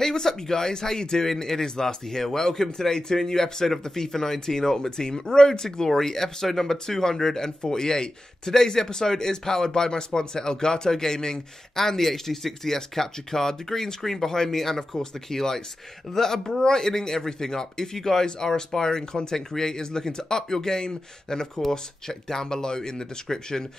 Hey, what's up, you guys? How you doing? It is Lasty here. Welcome today to a new episode of the FIFA 19 Ultimate Team Road to Glory, episode number 248. Today's episode is powered by my sponsor Elgato Gaming and the HD60S capture card, the green screen behind me, and of course the key lights that are brightening everything up. If you guys are aspiring content creators looking to up your game, then of course check down below in the description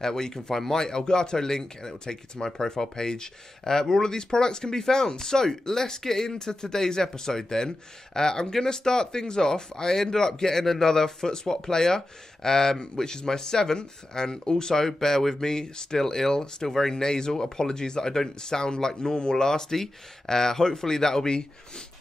uh, where you can find my Elgato link, and it will take you to my profile page uh, where all of these products can be found. So let's let's get into today's episode then. Uh, I'm going to start things off. I ended up getting another foot swap player, um, which is my seventh. And also, bear with me, still ill, still very nasal. Apologies that I don't sound like normal lasty. Uh, hopefully, that will be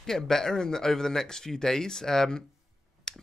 getting better in the, over the next few days. Um,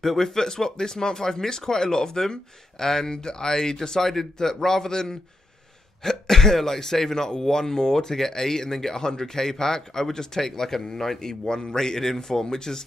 but with foot swap this month, I've missed quite a lot of them, and I decided that rather than like saving up one more to get eight and then get a 100k pack, I would just take like a 91 rated inform, which is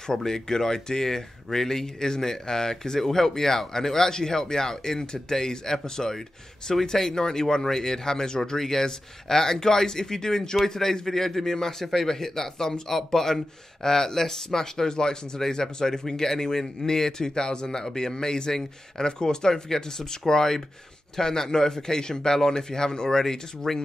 probably a good idea, really, isn't it? Because uh, it will help me out, and it will actually help me out in today's episode. So we take 91 rated James Rodriguez. Uh, and guys, if you do enjoy today's video, do me a massive favor, hit that thumbs up button. Uh, let's smash those likes on today's episode. If we can get anywhere near 2,000, that would be amazing. And of course, don't forget to subscribe turn that notification bell on if you haven't already. Just ring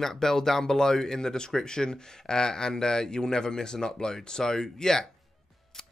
that bell down below in the description, uh, and uh, you'll never miss an upload. So, yeah.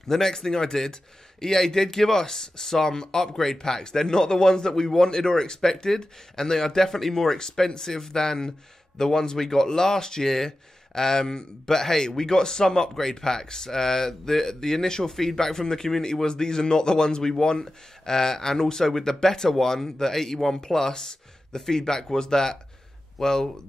The next thing I did, EA did give us some upgrade packs. They're not the ones that we wanted or expected, and they are definitely more expensive than the ones we got last year. Um, but hey, we got some upgrade packs. Uh, the the initial feedback from the community was these are not the ones we want, uh, and also with the better one, the 81 plus, the feedback was that well,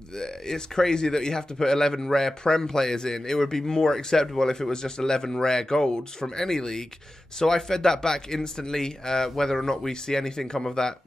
it's crazy that you have to put 11 rare Prem players in. It would be more acceptable if it was just 11 rare golds from any league. So I fed that back instantly. Uh, whether or not we see anything come of that,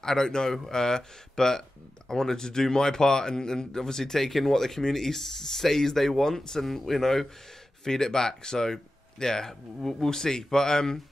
I don't know. Uh, but I wanted to do my part and, and obviously take in what the community says they want and, you know, feed it back. So, yeah, we'll see. But um,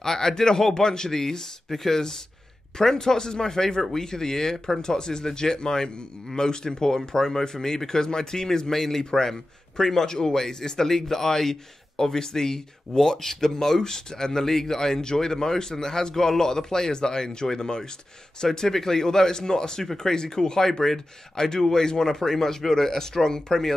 I, I did a whole bunch of these because Prem Tots is my favorite week of the year. Prem Tots is legit my most important promo for me because my team is mainly Prem, pretty much always. It's the league that I obviously watch the most and the league that I enjoy the most, and it has got a lot of the players that I enjoy the most. So typically, although it's not a super crazy cool hybrid, I do always want to pretty much build a, a strong Premier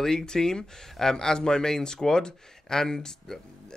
League team um, as my main squad. And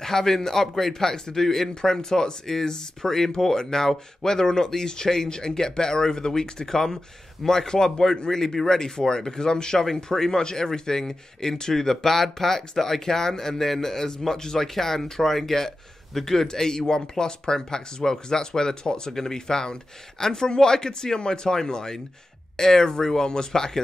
having upgrade packs to do in Prem Tots is pretty important. Now, whether or not these change and get better over the weeks to come, my club won't really be ready for it because I'm shoving pretty much everything into the bad packs that I can, and then as much as I can, try and get the good 81 plus Prem packs as well because that's where the tots are going to be found. And from what I could see on my timeline, everyone was packing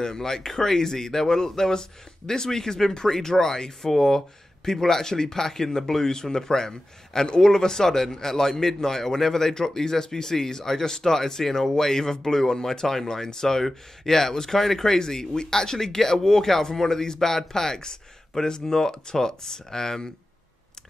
them like crazy. There were there was this week has been pretty dry for people actually packing the blues from the Prem, and all of a sudden, at like midnight or whenever they drop these SBCs, I just started seeing a wave of blue on my timeline. So, yeah, it was kind of crazy. We actually get a walkout from one of these bad packs, but it's not Tots. Um,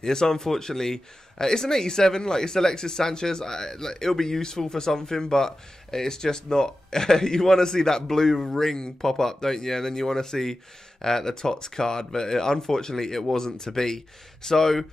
it's unfortunately uh, it's an 87, like it's Alexis Sanchez. like, it'll be useful for something, but it's just not. you want to see that blue ring pop up, don't you? And then you want to see uh, the Tots card, but it, unfortunately, it wasn't to be. So,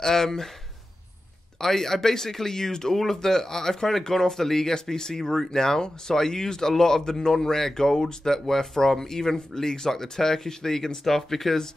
um, I, I basically used all of the. I've kind of gone off the League SBC route now. So I used a lot of the non rare golds that were from even leagues like the Turkish League and stuff because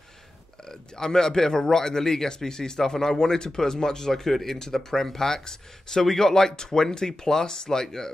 I'm at a bit of a rut in the league SBC stuff, and I wanted to put as much as I could into the Prem packs. So we got like 20 plus, like uh,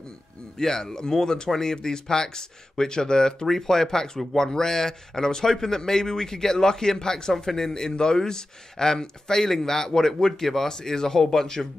yeah, more than 20 of these packs, which are the three player packs with one rare. And I was hoping that maybe we could get lucky and pack something in in those. Um, failing that, what it would give us is a whole bunch of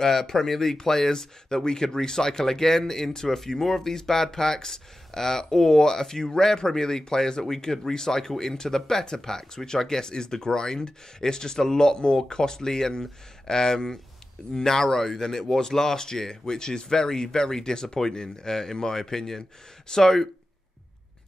uh, Premier League players that we could recycle again into a few more of these bad packs uh, or a few rare Premier League players that we could recycle into the better packs, which I guess is the grind. It's just a lot more costly and um, narrow than it was last year, which is very, very disappointing, uh, in my opinion. So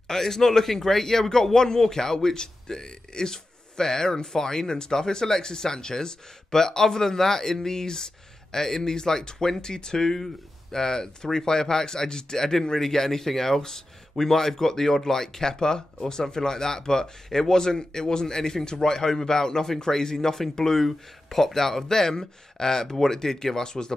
uh, it's not looking great. Yeah, we've got one walkout, which uh, is fair and fine and stuff. It's Alexis Sanchez, but other than that, in these uh, in these like 22 uh, three player packs. I just I didn't really get anything else, we might have got the odd like Kepa or something like that, but it wasn't it wasn't anything to write home about. Nothing crazy, nothing blue popped out of them. Uh, but what it did give us was the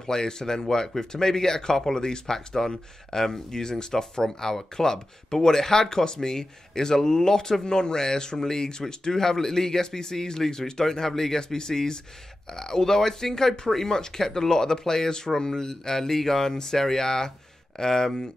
players to then work with to maybe get a couple of these packs done um, using stuff from our club. But what it had cost me is a lot of non rares from leagues which do have league SBCs, leagues which don't have league SBCs. Uh, although I think I pretty much kept a lot of the players from uh, Liga and Serie A. Um,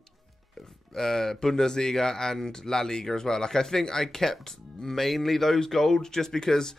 uh, Bundesliga and La Liga as well. Like I think I kept mainly those golds just because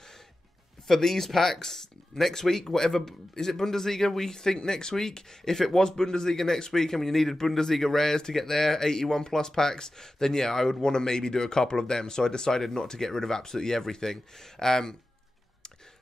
for these packs next week, whatever is it Bundesliga we think next week. If it was Bundesliga next week and we needed Bundesliga rares to get there, 81 plus packs, then yeah, I would want to maybe do a couple of them. So I decided not to get rid of absolutely everything. Um,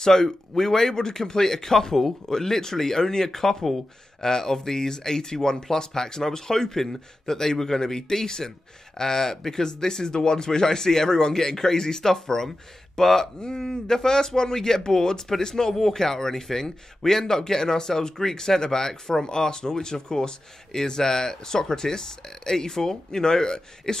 so we were able to complete a couple, literally only a couple uh, of these 81 plus packs, and I was hoping that they were going to be decent uh, because this is the ones which I see everyone getting crazy stuff from. But mm, the first one we get boards, but it's not a walkout or anything. We end up getting ourselves Greek centre back from Arsenal, which of course is uh, Sokratis, 84. You know, it's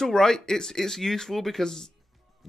all right. It's it's useful because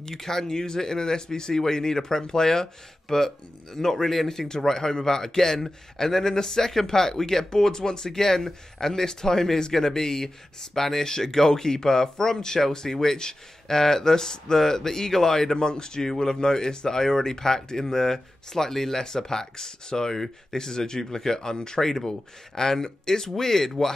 you can use it in an SBC where you need a Prem player, but not really anything to write home about again. And then in the second pack, we get boards once again, and this time is going to be Spanish goalkeeper from Chelsea, which uh, the, the, the eagle eyed amongst you will have noticed that I already packed in the slightly lesser packs. So this is a duplicate untradeable. And it's weird what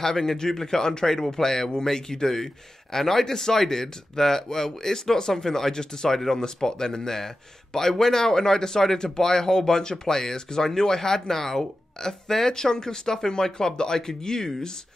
having a duplicate untradeable player will make you do. And I decided that, well, it's not something that I just decided on the spot then and there. But I went out and I decided to buy a whole bunch of players because I knew I had now a fair chunk of stuff in my club that I could use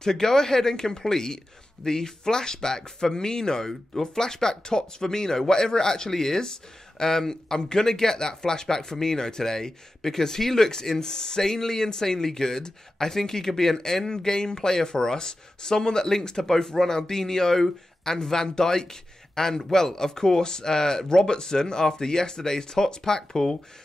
to go ahead and complete the flashback Firmino or flashback Tots Firmino, whatever it actually is. Um, I'm gonna get that flashback Firmino today because he looks insanely, insanely good. I think he could be an end game player for us, someone that links to both Ronaldinho and Van Dijk. And well, of course, uh, Robertson after yesterday's Tots pack pool.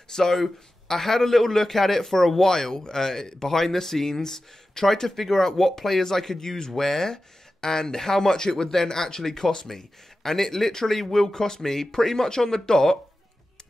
So I had a little look at it for a while uh, behind the scenes, tried to figure out what players I could use where and how much it would then actually cost me. And it literally will cost me pretty much on the dot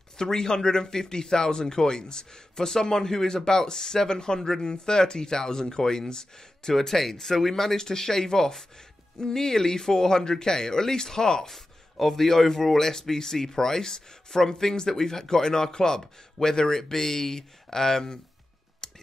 350,000 coins for someone who is about 730,000 coins to attain. So we managed to shave off nearly 400k, or at least half of the overall SBC price from things that we've got in our club, whether it be um,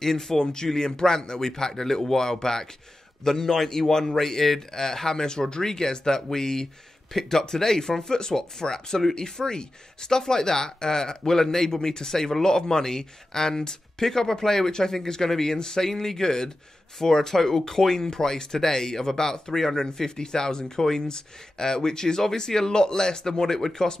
informed Julian Brandt that we packed a little while back, the 91 rated uh, James Rodriguez that we picked up today from FootSwap for absolutely free. Stuff like that uh, will enable me to save a lot of money and pick up a player which I think is going to be insanely good for a total coin price today of about 350,000 coins, uh, which is obviously a lot less than what it would cost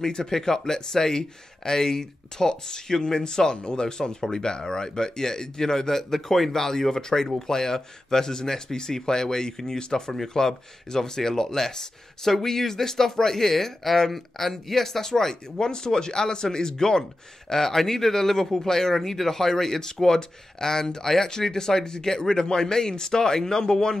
me to pick up, let's say, a Tots Heung-min Son, although Son's probably better, right? But yeah, you know, the, the coin value of a tradable player versus an SBC player where you can use stuff from your club is obviously a lot less. So we use this stuff right here, um, and yes, that's right. Ones to Watch, Alisson is gone. Uh, I needed a Liverpool player, I needed a high rated squad, and I actually decided to get rid of my main starting number one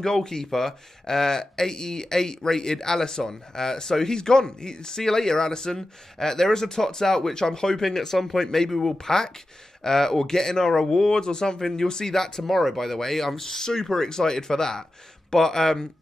goalkeeper, uh, 88 rated Alisson. Uh, so he's gone. He, see you later, Alisson. Uh, there is a tots out, which I'm hoping at some point maybe we'll pack. Uh, or get in our awards or something. You'll see that tomorrow, by the way. I'm super excited for that. But um,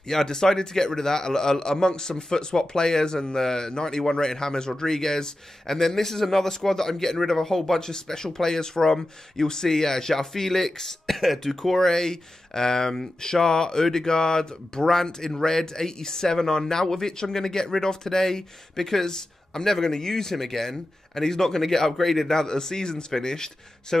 yeah, I decided to get rid of that amongst some foot swap players and the 91 rated James Rodriguez. And then this is another squad that I'm getting rid of a whole bunch of special players from. You'll see uh, João Felix, Doucouré, um, Schär, Odegaard, Brandt in red, 87 Arnautovic I'm going to get rid of today because I'm never going to use him again, and he's not going to get upgraded now that the season's finished. So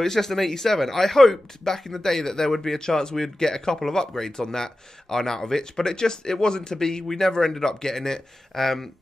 it's just an 87. I hoped back in the day that there would be a chance we'd get a couple of upgrades on that on Arnautovic, but it just it wasn't to be. We never ended up getting it. Um,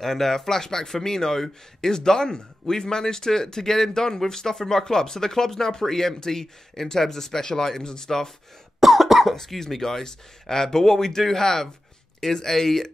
and uh, flashback Firmino is done. We've managed to, to get him done with stuff from our club. So the club's now pretty empty in terms of special items and stuff. Excuse me, guys. Uh, but what we do have is a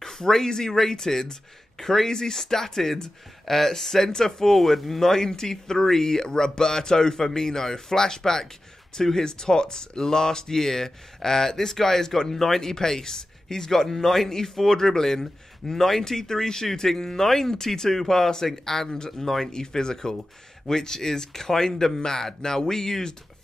crazy rated crazy statted uh, centre forward 93 Roberto Firmino. Flashback to his tots last year. Uh, this guy has got 90 pace. He's got 94 dribbling, 93 shooting, 92 passing, and 90 physical, which is kind of mad. Now, we used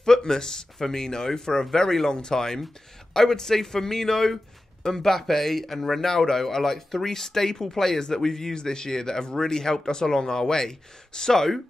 Futmas Firmino for a very long time. I would say Firmino, Mbappe, and Ronaldo are like three staple players that we've used this year that have really helped us along our way. So,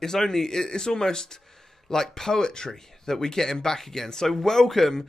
it's only, it's almost like poetry that we get him back again. So, welcome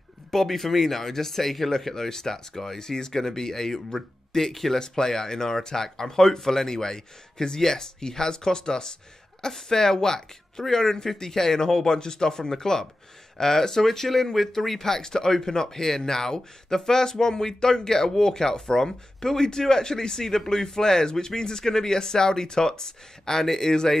Bobby Firmino, and just take a look at those stats, guys. He's going to be a ridiculous player in our attack. I'm hopeful anyway, because yes, he has cost us a fair whack 350k and a whole bunch of stuff from the club. Uh, so we're chilling with three packs to open up here now. The first one we don't get a walkout from, but we do actually see the blue flares, which means it's going to be a Saudi Tots, and it is a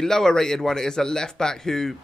lower rated one. It is a left back who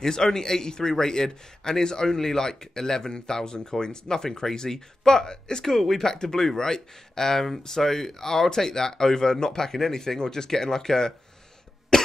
is only 83 rated and is only like 11,000 coins. Nothing crazy, but it's cool. We packed a blue, right? Um, so I'll take that over not packing anything or just getting like a,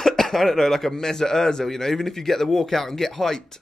I don't know, like a Mesut Ozil, you know, even if you get the walkout and get hyped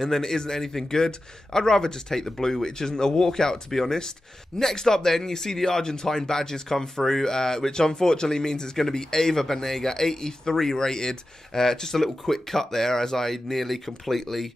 and then it isn't anything good. I'd rather just take the blue, which isn't a walkout, to be honest. Next up, then, you see the Argentine badges come through, uh, which unfortunately means it's going to be Ever Banega, 83 rated. Uh, just a little quick cut there as I nearly completely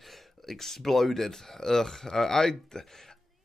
exploded. Ugh, I, I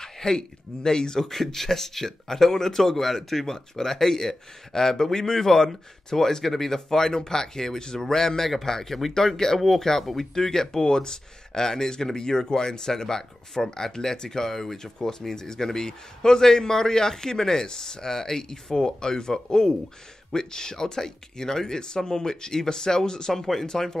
hate nasal congestion. I don't want to talk about it too much, but I hate it. Uh, but we move on to what is going to be the final pack here, which is a rare mega pack. And we don't get a walkout, but we do get boards. Uh, and it's going to be Uruguayan centre back from Atletico, which of course means it's going to be Jose Maria Gimenez, uh, 84 overall. Which I'll take, you know, it's someone which either sells at some point in time for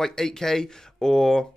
like 8k or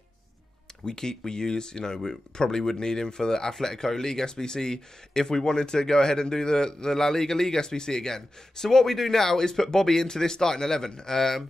we keep we use you know we probably would need him for the Atletico League SBC if we wanted to go ahead and do the the La Liga League SBC again. So what we do now is put Bobby into this starting eleven. Um,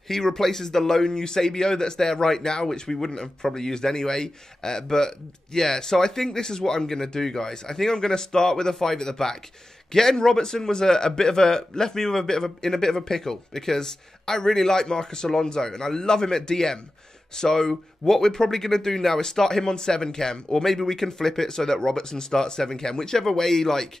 he replaces the loan Eusebio that's there right now, which we wouldn't have probably used anyway. Uh, but yeah, so I think this is what I'm going to do, guys. I think I'm going to start with a five at the back. Getting Robertson was a, a, bit of a left me with a bit of a in a bit of a pickle because I really like Marcos Alonso and I love him at DM. So what we're probably going to do now is start him on 7 chem, or maybe we can flip it so that Robertson starts 7 chem, whichever way, like,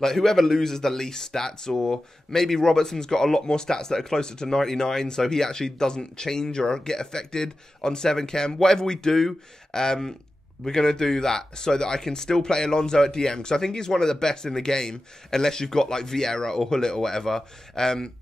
like whoever loses the least stats, or maybe Robertson's got a lot more stats that are closer to 99, so he actually doesn't change or get affected on 7 chem. Whatever we do, um, we're going to do that so that I can still play Alonso at DM, because I think he's one of the best in the game, unless you've got like Vieira or Gullit or whatever. Um,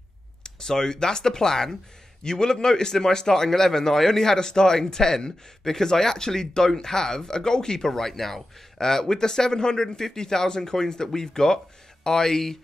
so that's the plan. You will have noticed in my starting 11 that I only had a starting 10 because I actually don't have a goalkeeper right now. Uh, with the 750,000 coins that we've got, I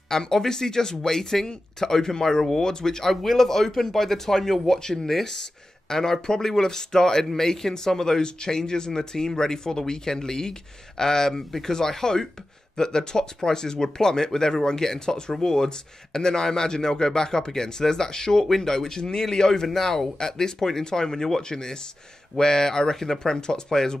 am obviously just waiting to open my rewards, which I will have opened by the time you're watching this. And I probably will have started making some of those changes in the team ready for the weekend league um, because I hope that the TOTS prices would plummet with everyone getting TOTS rewards, and then I imagine they'll go back up again. So there's that short window, which is nearly over now at this point in time when you're watching this, where I reckon the Prem TOTS players will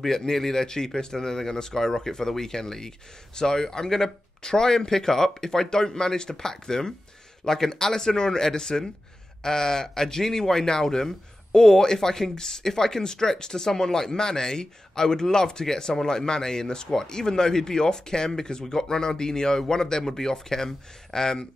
be at nearly their cheapest, and then they're going to skyrocket for the weekend league. So I'm going to try and pick up, if I don't manage to pack them, like an Alisson or an Ederson, uh, a Gini Wijnaldum, or if I can if I can stretch to someone like Mane, I would love to get someone like Mane in the squad. Even though he'd be off chem because we got Ronaldinho, one of them would be off chem. Um,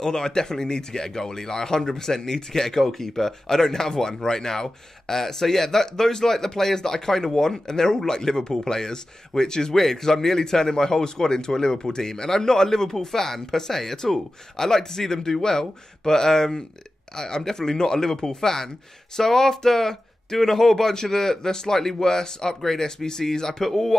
although I definitely need to get a goalie, like 100% need to get a goalkeeper. I don't have one right now. Uh, so yeah, that, those are like the players that I kind of want, and they're all like Liverpool players, which is weird because I'm nearly turning my whole squad into a Liverpool team, and I'm not a Liverpool fan per se at all. I like to see them do well, but um, I, am definitely not a Liverpool fan. So after doing a whole bunch of the, the slightly worse upgrade SBCs, I put all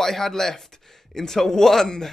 I had left into one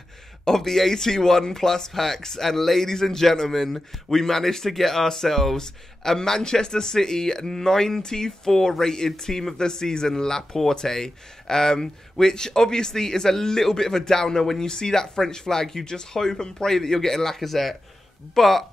of the 81 plus packs. And ladies and gentlemen, we managed to get ourselves a Manchester City 94 rated team of the season, Laporte. Um, which obviously is a little bit of a downer when you see that French flag. You just hope and pray that you're getting Lacazette. But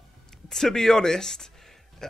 to be honest,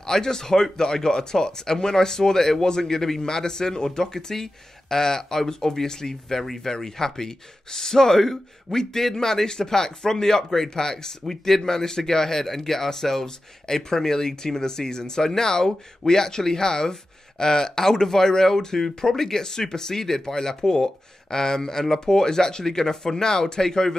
I just hope that I got a tots. And when I saw that it wasn't going to be Maddison or Doherty, uh, I was obviously very, very happy. So we did manage to pack from the upgrade packs. We did manage to go ahead and get ourselves a Premier League team of the season. So now we actually have uh, Alderweireld, who probably gets superseded by Laporte. Um, and Laporte is actually going to, for now, take over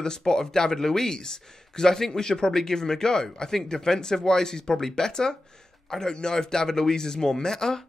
the spot of David Luiz because I think we should probably give him a go. I think defensive wise, he's probably better. I don't know if David Luiz is more meta.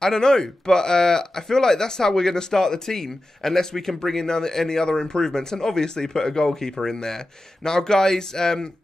I don't know, but uh, I feel like that's how we're going to start the team, unless we can bring in any other improvements, and obviously put a goalkeeper in there. Now, guys, um,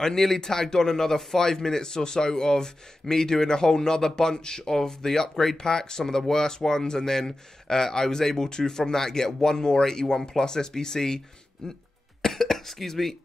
I nearly tagged on another five minutes or so of me doing a whole nother bunch of the upgrade packs, some of the worst ones, and then uh, I was able to, from that, get one more 81 plus SBC. Excuse me.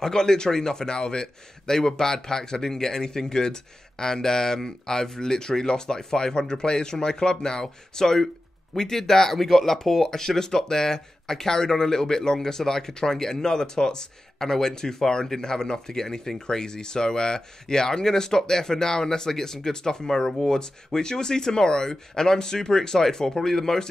I got literally nothing out of it. They were bad packs. I didn't get anything good. And um, I've literally lost like 500 players from my club now. So we did that and we got Laporte. I should have stopped there. I carried on a little bit longer so that I could try and get another tots, and I went too far and didn't have enough to get anything crazy. So, uh, yeah, I'm going to stop there for now unless I get some good stuff in my rewards, which you'll see tomorrow, and I'm super excited for. Probably the most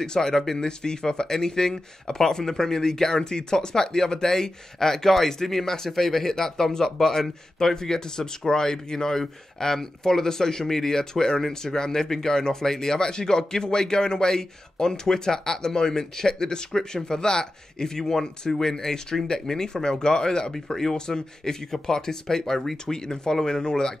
excited I've been this FIFA for anything, apart from the Premier League Guaranteed Tots Pack the other day. Uh, guys, do me a massive favour, hit that thumbs up button. Don't forget to subscribe, you know, um, follow the social media, Twitter and Instagram. They've been going off lately. I've actually got a giveaway going away on Twitter at the moment. Check the description for that that if you want to win a Stream Deck Mini from Elgato. That would be pretty awesome if you could participate by retweeting and following and all of that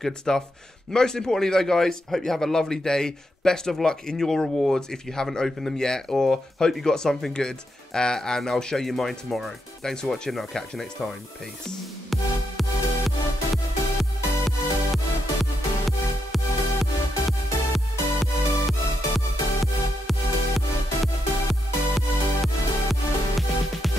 good stuff. Most importantly, though, guys, hope you have a lovely day. Best of luck in your rewards if you haven't opened them yet, or hope you got something good. Uh, and I'll show you mine tomorrow. Thanks for watching. I'll catch you next time. Peace.